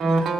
Mm-hmm.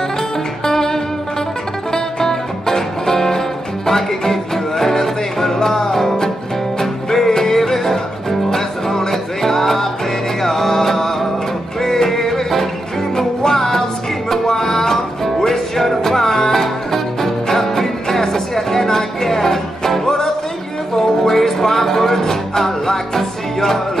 I like to see you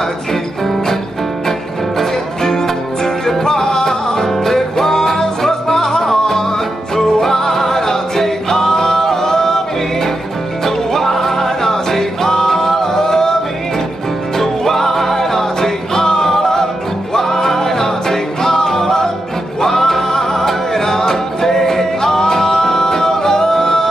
I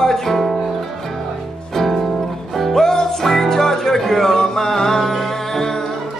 charge. Oh, sweet Georgia girl of mine,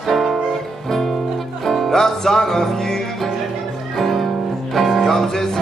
that song of you comes as,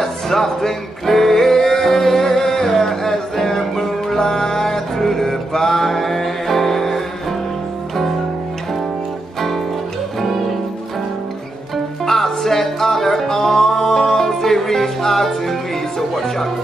as soft and clear as the moonlight through the pine. set other arms, they reach out to me, so watch out.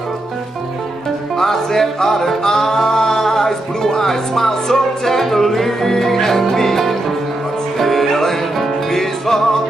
I said other eyes, blue eyes smile so tenderly at me. I'm feeling peaceful.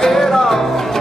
carreira.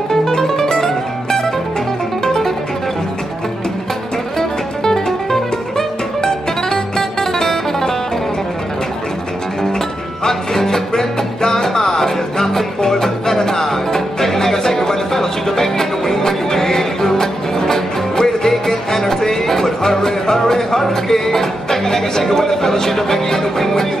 Everything is single with a fellow shooter, banging in the wing when you